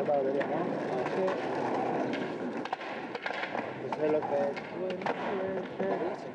Otra batería, ¿no? Así. Eso es lo que duele, duele.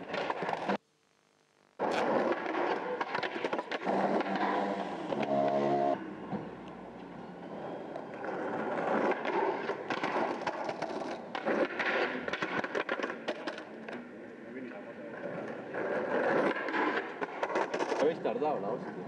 Habéis tardado la hostia.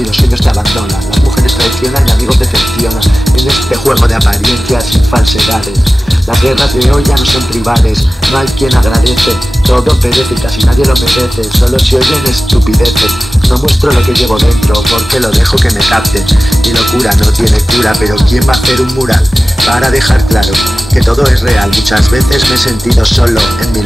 Y los sueños te abandonan. Las mujeres traicionan y amigos decepcionan. En este juego de apariencias y falsedades. Las guerras de hoy ya no son tribales, no hay quien agradece, todo perece y casi nadie lo merece, solo se oyen estupideces. No muestro lo que llevo dentro, porque lo dejo que me capte. Mi locura no tiene cura, pero ¿quién va a hacer un mural? Para dejar claro que todo es real, muchas veces me he sentido solo en mi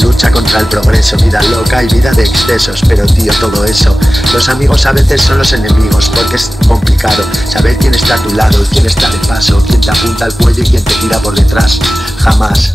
lucha contra el progreso, vida loca y vida de excesos, pero tío, todo eso, los amigos a veces son los enemigos, porque es complicado saber quién está a tu lado quién está de paso, quién te apunta al cuello y quién te tira por detrás jamás.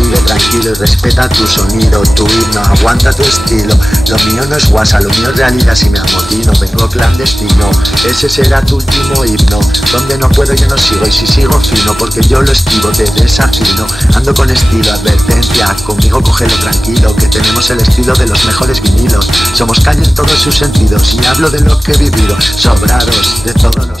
Vive tranquilo y respeta tu sonido, tu himno, aguanta tu estilo. Lo mío no es guasa, lo mío es realidad si me amotino, vengo clandestino. Ese será tu último himno. Donde no puedo yo no sigo y si sigo fino, porque yo lo esquivo, te desafino. Ando con estilo, advertencia, conmigo cógelo tranquilo, que tenemos el estilo de los mejores vinilos. Somos calle en todos sus sentidos y hablo de lo que he vivido, sobrados de todos los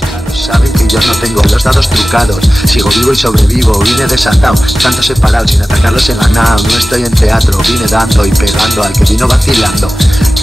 lados. Saben que yo no tengo los dados trucados, sigo vivo y sobrevivo, vine desatado, tanto separado sin atacarlos he ganado. No estoy en teatro, vine dando y pegando al que vino vacilando.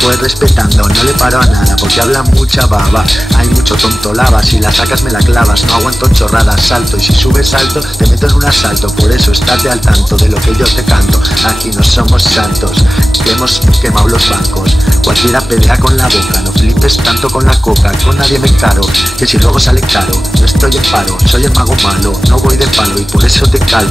Fue respetando, no le paro a nada porque habla mucha baba. Hay mucho tonto lava, si la sacas me la clavas. No aguanto chorradas, salto y si subes salto te meto en un asalto. Por eso estate al tanto de lo que yo te canto. Aquí no somos santos, que hemos quemado los bancos. Cualquiera pelea con la boca, no flipes tanto con la coca. Con nadie me encaro, que si luego sale caro. No estoy en paro, soy el mago malo, no voy de palo y por eso te calo.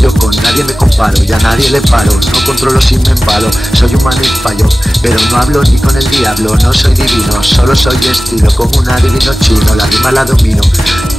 Yo con nadie me comparo y a nadie le paro. No controlo si me embalo, soy humano y fallo, pero no hablo ni con el diablo. No soy divino, solo soy estilo, como un adivino chino. La rima la domino,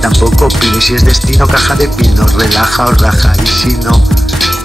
tampoco opino y si es destino caja de pino, relaja o raja y si no.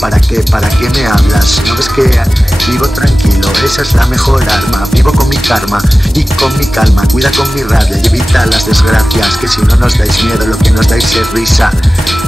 ¿Para qué? ¿Para qué me hablas? ¿No ves que vivo tranquilo? Esa es la mejor arma. Vivo con mi karma y con mi calma. Cuida con mi rabia y evita las desgracias. Que si no nos dais miedo, lo que nos dais es risa.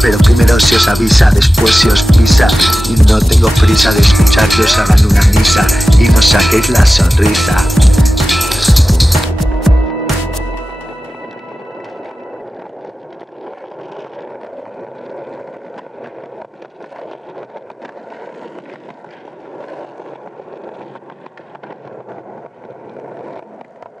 Pero primero se os avisa, después se os pisa. No tengo prisa de escuchar que os hagan una misa y nos saquéis la sonrisa.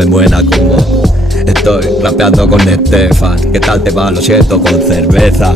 Me muena como. Estoy rapeando con Estefan. ¿Qué tal te va? Lo siento con cerveza.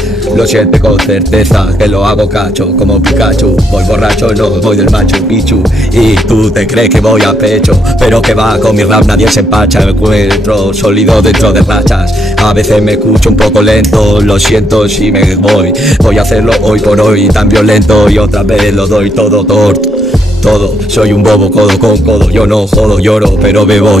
Lo siento con certeza que lo hago cacho como Pikachu. Voy borracho, no voy del Machu Picchu. Y tú te crees que voy a pecho, pero que va con mi rap nadie se empacha. Me encuentro sólido dentro de rachas. A veces me escucho un poco lento, lo siento si me voy. Voy a hacerlo hoy por hoy tan violento y otra vez lo doy todo torto todo. Soy un bobo codo con codo, yo no jodo, lloro, pero bebo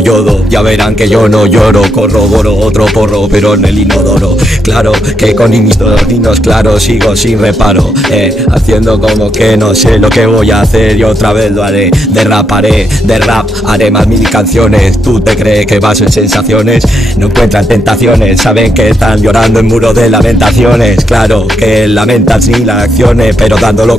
yodo. Ya verán que yo no lloro, corroboro otro porro, pero en el inodoro. Claro que con mis dinos claro sigo sin reparo, eh, haciendo como que no sé lo que voy a hacer y otra vez lo haré. Derraparé, de rap, haré más mil canciones. ¿Tú te crees que vas en sensaciones? No encuentran tentaciones, saben que están llorando en muro de lamentaciones. Claro que lamentas ni las acciones, pero dando los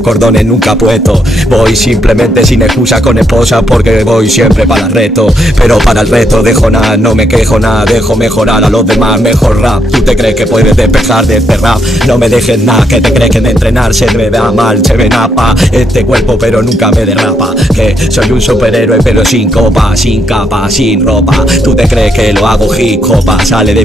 cordones nunca puesto. Voy simplemente sin excusa con esposa porque voy siempre para el reto. Pero para el reto dejo nada, no me quejo nada Dejo mejorar a los demás, mejor rap. Tú te crees que puedes despejar de este rap No me dejes nada, que te crees que de entrenar se me da mal Se me napa este cuerpo pero nunca me derrapa. Que soy un superhéroe pero sin copa, sin capa, sin ropa. Tú te crees que lo hago hip hop Sale de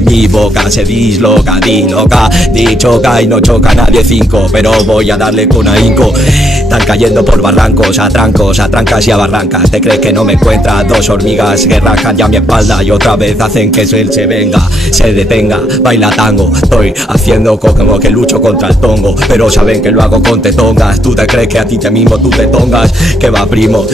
mi boca, se disloca, di loca Di choca y no choca nadie cinco Pero voy a darle con ahínco. Están cayendo por barrancos, a a trancas y a barrancas. Te crees que no me encuentra dos hormigas que rajan ya mi espalda Y otra vez hacen que él se venga, se detenga, baila tango Estoy haciendo como que lucho contra el tongo Pero saben que lo hago con tetongas. Tú te crees que a ti te mismo tú te tongas Que va primo,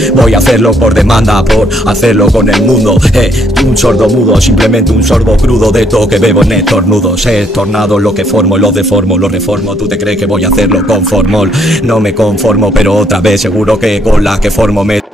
voy a hacerlo por demanda Por hacerlo con el mundo. Eh, Un sordo mudo, simplemente un sordo crudo De todo que bebo en estornudos. He tornado lo que formo, lo deformo, lo reformo. Tú te crees que voy a hacerlo con formol. No me conformo, pero otra vez seguro que con la que formo me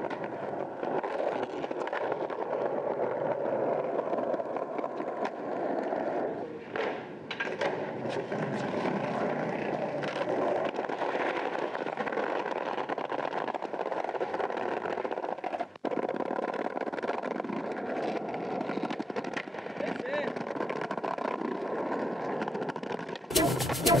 No,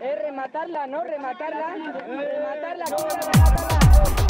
Eh, rematarla, ¿no? Rematarla. Rematarla, ¿cómo era rematarla?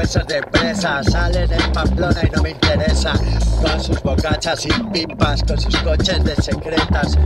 Abuesos de presa, salen en Pamplona y no me interesa, con sus bocachas y pipas, con sus coches de secretas.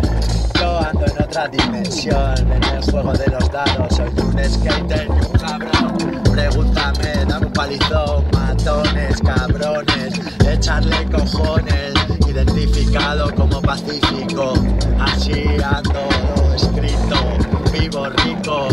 Yo ando en otra dimensión, en el juego de los dados, soy un skater y un cabrón. Pregúntame, dame un palizón, matones, cabrones, echarle cojones, identificado como pacífico, así ando escrito, vivo rico,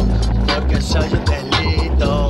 porque soy un delito,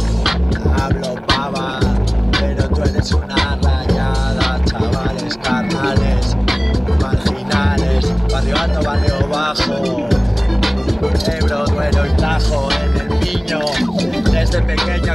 hablo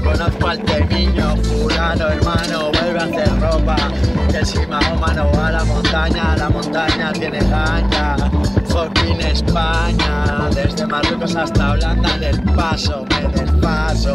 Conozco al temiño, fulano hermano, vuelve a hacer ropa. Que si Mahoma no va a la montaña, la montaña tiene caña. Fucking España, desde Marruecos hasta Holanda del paso, me despaso.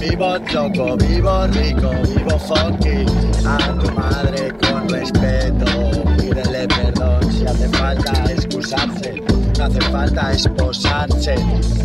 Vivo loco, vivo rico, vivo funky. A tu madre con respeto, pídele perdón si hace falta excusarse. Hace falta esposarse,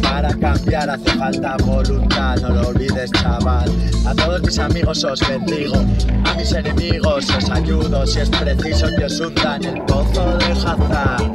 para cambiar hace falta voluntad, no lo olvides chaval. A todos mis amigos os bendigo, a mis enemigos os ayudo, si es preciso que os hunda en el pozo de Hazard.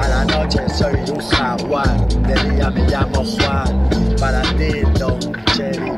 A la noche soy un jaguar, de día me llamo Juan, para ti Don Cherry,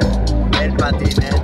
el patinete.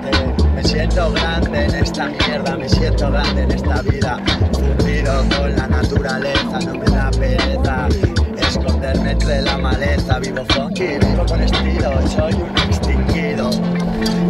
Me siento grande en esta mierda, me siento grande en esta vida, fundido con la naturaleza, no me da pereza esconderme entre la maleza. Vivo funky, vivo con estilo, soy un extinguido.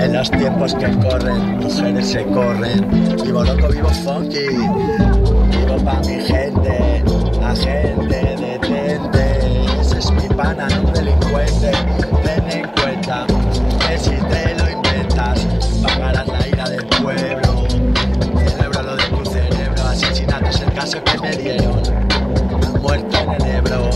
En los tiempos que corren, mujeres se corren. Vivo loco, vivo funky, vivo pa' mi gente, la gente detente. Ese es mi pana, no un delincuente.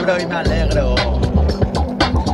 Y me alegro.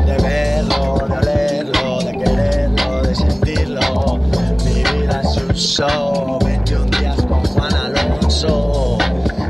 De verlo, de olerlo, de quererlo, de sentirlo. Mi vida es un show, 21 días con Juan Alonso.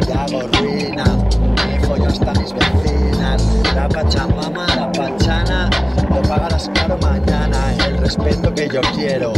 Y hago ruina, me follo hasta mis vecinas. La pachamama, la pachana, lo pagarás caro mañana. El respeto que yo quiero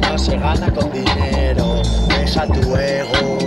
no se gana con dinero. Deja tu ego,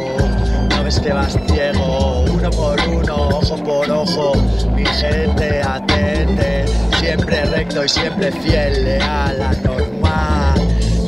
no ves que vas ciego. Uno por uno, ojo por ojo, mi gente atente. Siempre recto y siempre fiel, leal, anormal.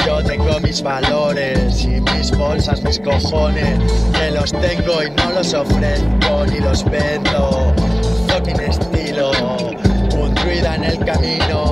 Yo tengo mis valores y mis bolsas, mis cojones, que los tengo y no los ofrezco ni los vendo. Fucking estilo, un druida en el camino,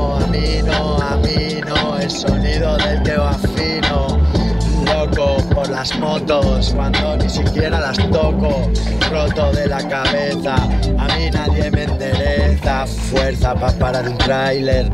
las motos cuando ni siquiera las toco, roto de la cabeza, a mí nadie me endereza, fuerza para parar un tráiler.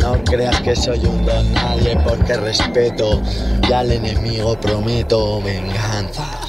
No creas que soy un don nadie porque respeto y al enemigo prometo venganza.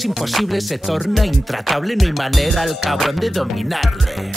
Es imposible, se torna intratable, no hay manera al cabrón de dominarle.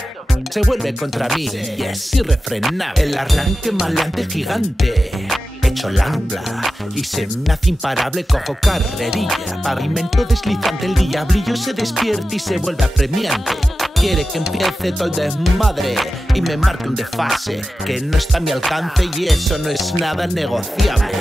Se vuelve contra mí y es irrefrenable. El arranque maleante gigante. Hecho langla y se me hace imparable, cojo carrerilla. Pavimento deslizante, el diablillo se despierta y se vuelve apremiante. Quiere que empiece todo el desmadre y me marque un desfase que no está a mi alcance y eso no es nada negociable.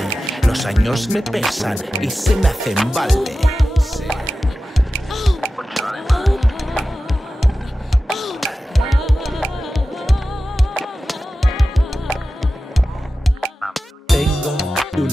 Los años me pesan y se me hacen balde.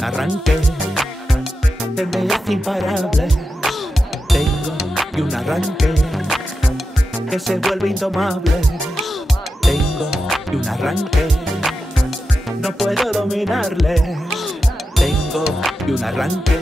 Arranque que me hace imparable. Tengo un arranque que se vuelve indomable. Tengo un arranque, no puedo dominarle. Tengo un arranque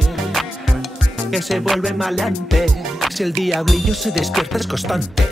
que se vuelve maleante. Si el diablillo se despierta es constante.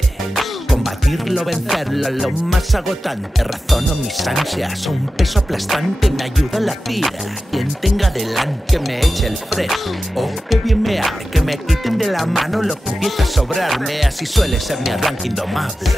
Combatirlo, vencerlo, lo más agotante. Razono mis ansias, un peso aplastante me ayuda la tira. Quien tenga delante me eche el freno. Oh, qué bien me abre, que me quiten de la mano lo que empieza a sobrarme. Así suele ser mi arranque indomable.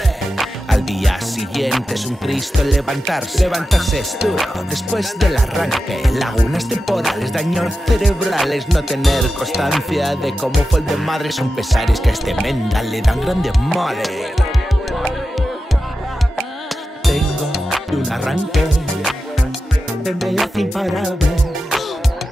Al día siguiente es un Cristo levantarse. Levantarse es duro después del arranque. Lagunas temporales, daños cerebrales, no tener constancia de cómo fue el de madre. Son pesares que a este menda le dan grandes males. Tengo un arranque que me hace imparable.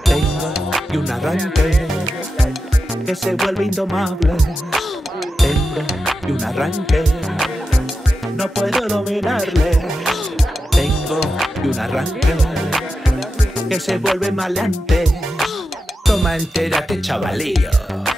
Tengo un arranque que se vuelve indomable. Tengo un arranque, no puedo dominarle. Tengo un arranque que se vuelve maleante. Toma, entérate, chavalillo.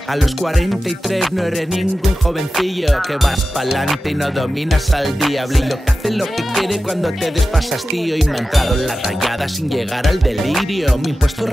A los 43 no eres ningún jovencillo que vas pa'lante y no dominas al diablillo que hace lo que quiere cuando te despasas, tío. Y me ha entrado en la rayada sin llegar al delirio. Mi impuesto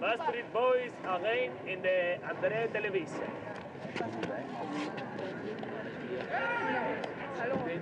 Backstreet Boys again in the Andre Television.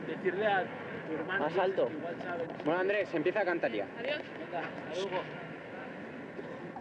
Decirle a tu hermano. Más alto. Bueno, Andrés, empieza a cantar ya.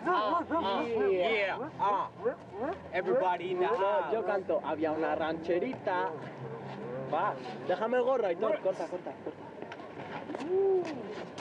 Yeah, ah. Everybody in the house. Yo canto, había una rancherita. Va, déjame el gorro y todo. Corta, corta, corta.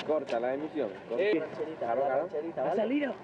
Corta la emisión. corta. Eh, claro, claro. ¿Ha salido?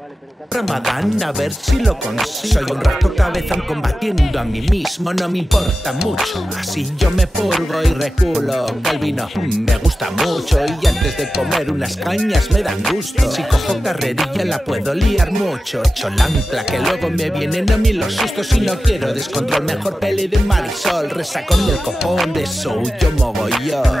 Ramadán, a ver si lo consigo. Soy un rato cabezón combatiendo a mí mismo, no me importa mucho. Así yo me purgo y reculo. El vino mm, me gusta mucho y antes de comer unas cañas me dan gusto. Si cojo carrerilla la puedo liar mucho. Ancla que luego me vienen a mí los sustos y no quiero descontrol. Mejor peli de Marisol, resacón del copón de suyo mogollón.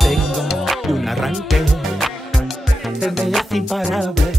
Tengo un arranque que me hace imparable.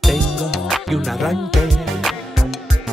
Tengo un arranque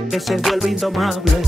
que se vuelve indomable.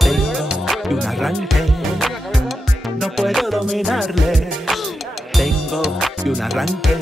Tengo un arranque, no puedo dominarle. Tengo un arranque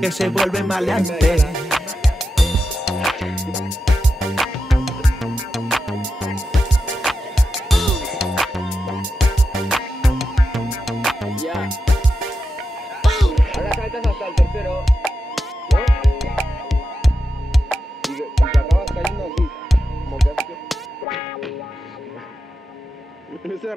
que se vuelve maleante.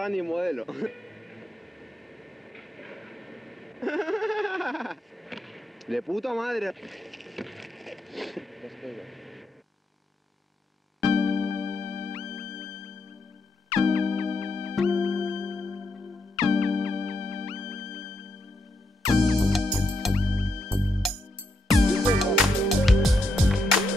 Es Randy modelo. De puta madre.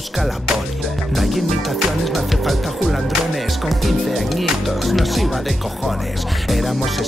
Busca la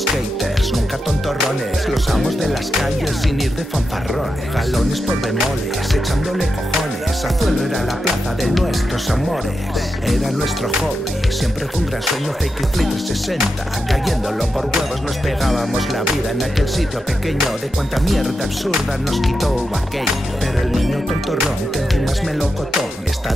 Skaters, nunca tontorrones. Los amos de las calles sin ir de fanfarrones. Galones por bemoles, echándole cojones. Azuelo era la plaza de nuestros amores. Era nuestro hobby, siempre fue un gran sueño fake it flip 360. Cayéndolo por huevos nos pegábamos la vida en aquel sitio pequeño. De cuánta mierda absurda nos quitó aquello. Pero el niño tontorrón que encima es melocotón está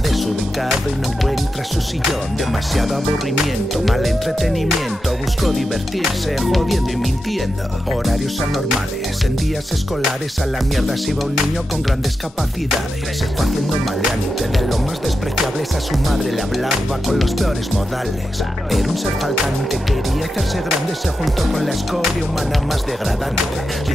desubicado y no encuentra su sillón. Demasiado aburrimiento, mal entretenimiento. Buscó divertirse, jodiendo y mintiendo. Horarios anormales, en días escolares a la mierda se iba un niño con grandes capacidades. Se fue haciendo maleante de lo más despreciables a su madre le hablaba con los peores modales. Era un ser faltante, quería hacerse grande, se juntó con la escoria humana más degradante. Le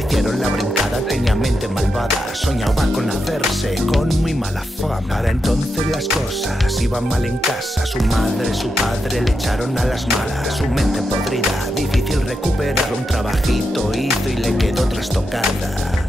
hicieron la brincada, tenía mente malvada, soñaba con hacerse con muy mala fama. Para entonces las cosas iban mal en casa, su madre, su padre le echaron a las malas, su mente podrida, difícil recuperar un trabajito hizo y le quedó trastocada.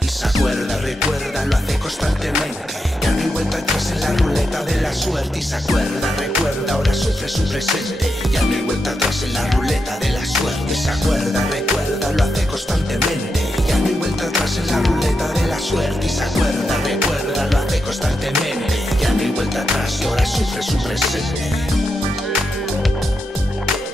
Y se acuerda, recuerda, lo hace constantemente. Ya no hay vuelta atrás en la ruleta de la suerte. Y se acuerda, recuerda, ahora sufre su presente. Ya no hay vuelta atrás en la ruleta de la suerte. Y se acuerda, recuerda, lo hace constantemente. Ya no hay vuelta atrás en la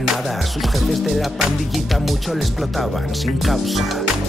nada. Sus jefes de la pandillita mucho le explotaban sin causa.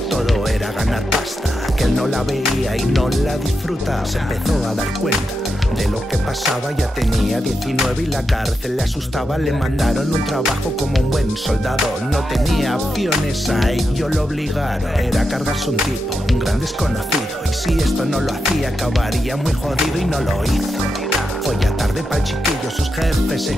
Todo era ganar pasta, que él no la veía y no la disfrutaba. Se empezó a dar cuenta de lo que pasaba. Ya tenía 19 y la cárcel le asustaba. Le mandaron un trabajo como un buen soldado. No tenía opciones, a ello lo obligaron. Era cargarse un tipo, un gran desconocido. Y si esto no lo hacía, acabaría muy jodido y no lo hizo. Fue ya tarde pa'l chiquillo, sus jefes se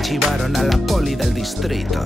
chivaron a la poli del distrito.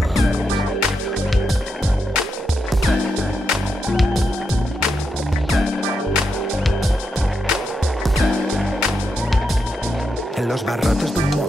En los barrotes de un modo,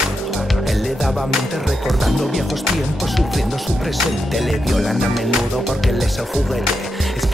él le daba mente recordando viejos tiempos, sufriendo su presente. Le violan a menudo porque él es el juguete,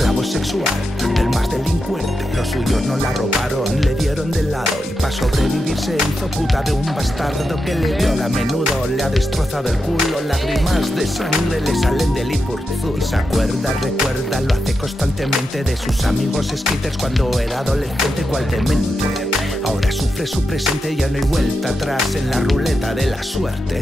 esclavo sexual del más delincuente. Los suyos no la robaron, le dieron de lado y para sobrevivir se hizo puta de un bastardo que le viola a menudo. Le ha destrozado el culo, lágrimas de sangre le salen del Ipurzu. Y se acuerda, recuerda, lo hace constantemente de sus amigos skitters cuando era adolescente, cual demente. Ahora sufre su presente, ya no hay vuelta atrás en la ruleta de la suerte.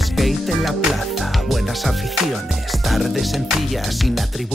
Skate en la plaza,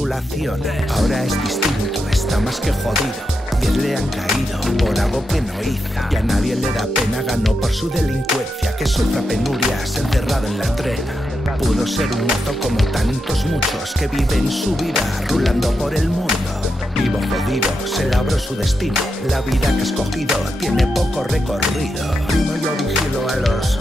Ahora es distinto, está más que jodido. Diez le han caído por algo que no hizo. Y a nadie le da pena, ganó por su delincuencia. Que sufra penurias encerrado en la trena. Pudo ser un mozo como tantos muchos que viven su vida rulando por el mundo. Vivo jodido, se labró su destino. La vida que ha escogido tiene poco recorrido. Primo yo vigilo a los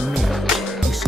míos.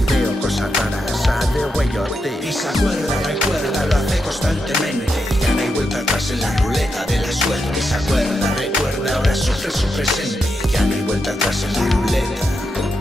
Veo cosas raras, a de huellote. Y se acuerda, recuerda, lo hace constantemente. Ya no hay vuelta atrás en la ruleta de la suerte. Y se acuerda, recuerda, ahora sufre su presente. Ya no hay vuelta atrás en la ruleta.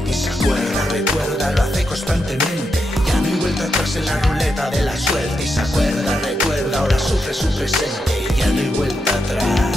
Y se acuerda, recuerda, lo hace constantemente. Ya no hay vuelta atrás en la ruleta de la suerte. Y se acuerda, recuerda, ahora sufre su presente. Ya no hay vuelta atrás.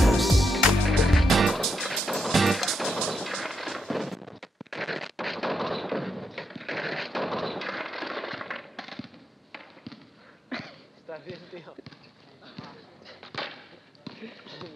¿Estás bien, tío?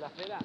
¿La cera?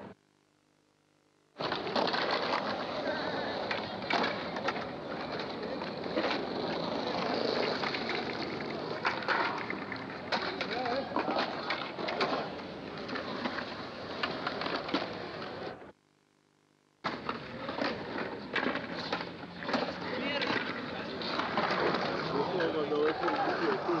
cuando ves el vídeo tú, ¿no?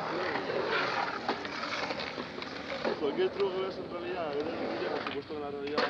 Cualquier truco que ves en realidad, ver el vídeo, por supuesto que la realidad.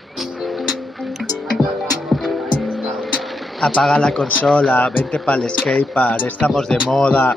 Apaga la consola, vente pa'l skatepark, estamos de moda.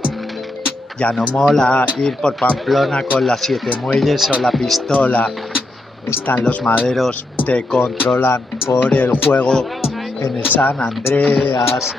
Ya no mola ir por Pamplona con las siete muelles o la pistola. Están los maderos, te controlan por el juego en el San Andreas.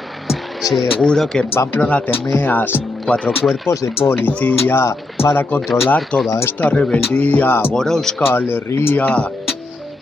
Seguro que en Pamplona te meas. Cuatro cuerpos de policía para controlar toda esta rebeldía. Gora Euskal Herria,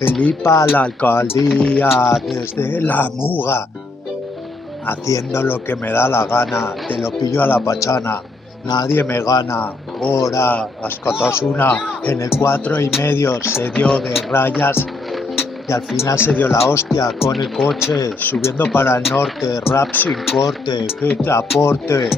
el IPA la alcaldía desde la muga. Haciendo lo que me da la gana, te lo pillo a la pachana. Nadie me gana, ahora Ascotosuna en el cuatro y medio se dio de rayas y al final se dio la hostia con el coche subiendo para el norte, rap sin corte, que te aporte.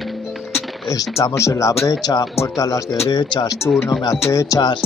Estamos en la brecha, muerta a las derechas, tú no me acechas.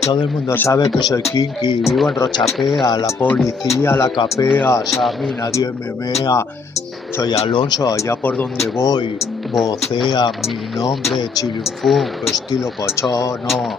Todo el mundo sabe que soy kinky, vivo en Rochapea, la policía la capea, a mí nadie me mea. Soy Alonso, allá por donde voy, vocea mi nombre, Chilinfunk, estilo pochono.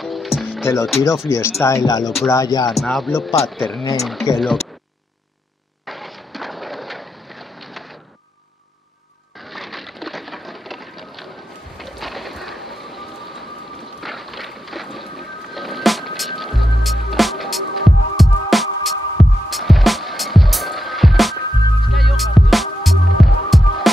Te lo tiro freestyle a lo Brian, hablo pattern que lo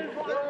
¡Vuelta!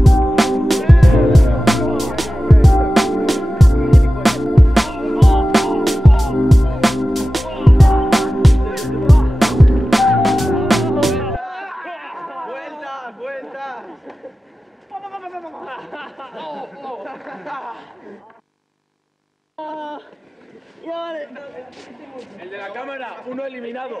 El de la cámara, uno eliminado.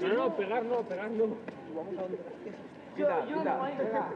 No, no, pegar no, pegar no. Quita, quita.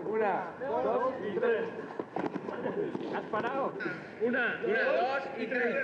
Una, dos y tres. ¿Has parado? Una, una, dos y tres.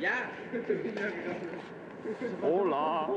Ya. ¡Hola!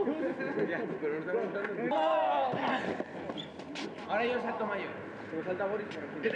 Ahora yo salto mayor. Como salta Boris por aquí.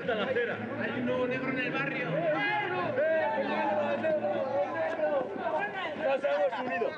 ¡Está la acera! Hay un nuevo negro en el barrio. ¡Nos hemos unido!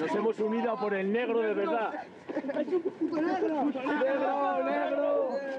Nos hemos unido a por el negro de verdad. ¡Negro! ¡Negro!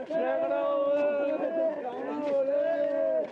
¡Negro!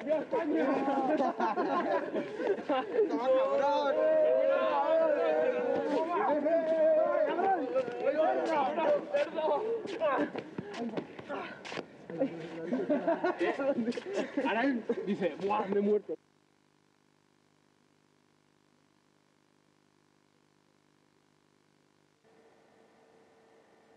¡Dios España! Ahora él dice, ¡buah, me he muerto!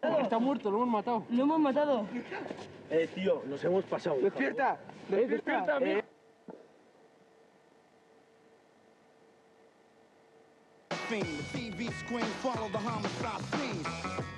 Está muerto, lo hemos matado. Lo hemos matado. Eh, tío, nos hemos pasado. Despierta, despierta. Eh, fiend. The TV screen follow the homicide scene.